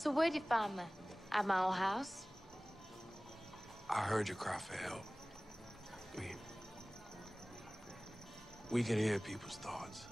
So where'd you find me? At my old house? I heard you cry for help. We, we can hear people's thoughts.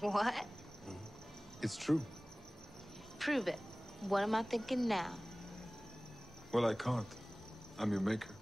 What? Mm-hmm. It's true. Prove it. What am I thinking now? Well, I can't. I'm your maker.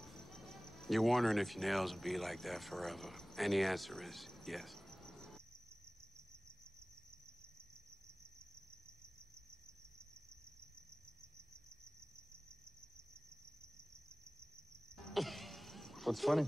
You're wondering if your nails will be like that forever. And the answer is yes. What's funny?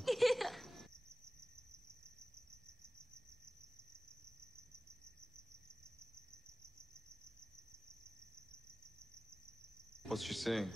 What's she saying?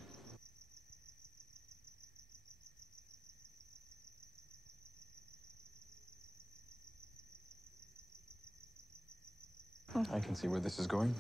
I can see where this is going.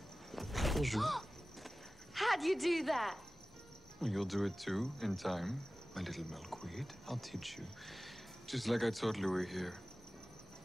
Bonjour. How'd you do that? Well, you'll do it too, in time, my little milkweed. I'll teach you. Just like I taught Louis here.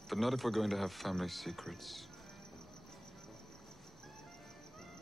But not if we're going to have family secrets.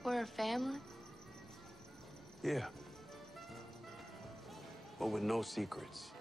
We're a family? Yeah. But with no secrets.